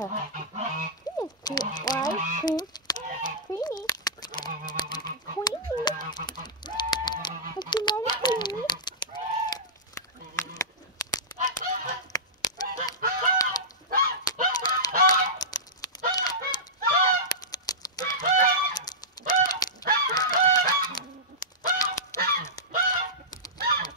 Oh.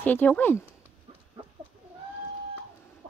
What's he doing?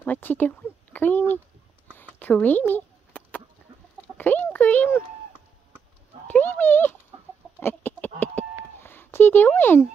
What's he doing? Creamy. Creamy. Cream, cream. Creamy. What's he doing?